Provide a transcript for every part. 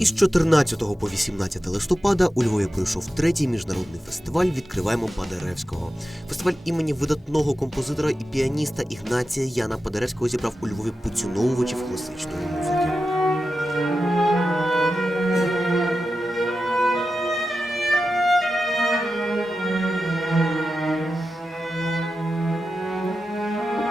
Із 14 по 18 листопада у Львові пройшов третій міжнародний фестиваль Відкриваємо Падеревського. Фестиваль імені видатного композитора і піаніста Ігнація Яна Падеревського зібрав у Львові поціновувачів класичної музики.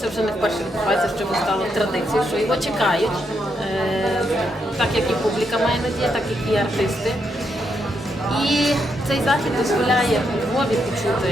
Це вже не вперше відбувається, що це стало традицією, що його чекають, е, так як і публіка має надію, так як і артисти. І цей захід дозволяє у почути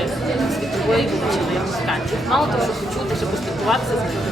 світової величини музикантів. Мало того, що почути, щоб поспілкуватися з ними,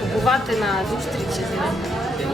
побувати на зустрічі з ними.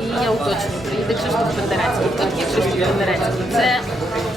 І я уточнюю, приїде Кшиштоф Бендерецький. Хто такий Кшиштоф Бендерецький? Це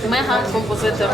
мега-композитор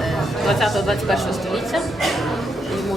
е, 20-21 століття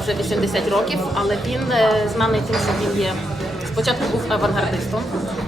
вже 80 років, але він е, знаний тим, що він є спочатку був авангардистом,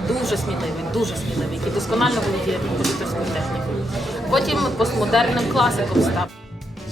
дуже сміливий, дуже сміливий, який досконально володіє композиторською технікою. Потім постмодерним класиком став.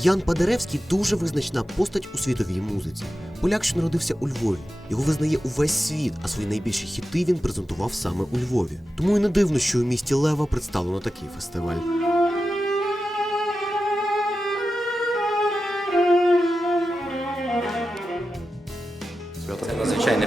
Ян Падеревський дуже визначна постать у світовій музиці. Поляк, що народився у Львові. Його визнає увесь світ, а свої найбільші хіти він презентував саме у Львові. Тому і не дивно, що у місті Лева представлено такий фестиваль.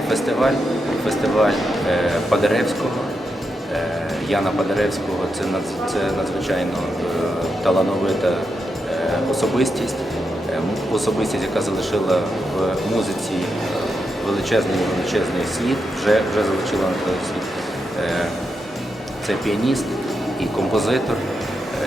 Фестиваль, фестиваль е, Падеревського, е, Яна Падеревського. Це, надз- це надзвичайно е, талановита особистість, особистість, яка залишила в музиці величезний величезний слід, вже, вже залишила на той слід. Це піаніст і композитор,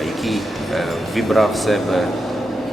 який вібрав в себе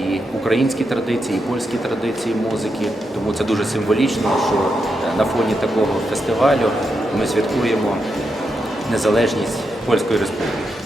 і українські традиції, і польські традиції музики. Тому це дуже символічно, що е, на фоні такого фестивалю ми святкуємо незалежність Польської Республіки.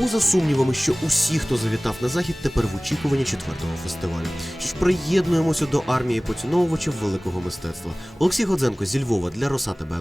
Поза сумнівами, що усі, хто завітав на захід, тепер в очікуванні четвертого фестивалю. Що ж приєднуємося до армії поціновувачів великого мистецтва. Олексій Годзенко зі Львова для Роса ТБ.